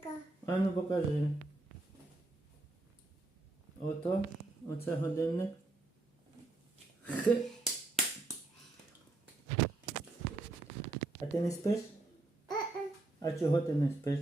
така. А ну покажи. Ото, оце годинник. А ти не спиш? А чого ти не спиш?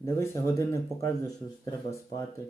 Дивися, годинник показує, що треба спати.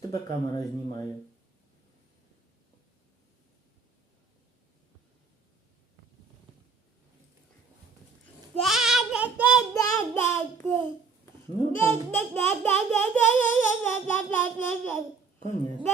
тебе камера знімає. Ну, ну Конечно.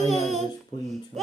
А я же по-іншому.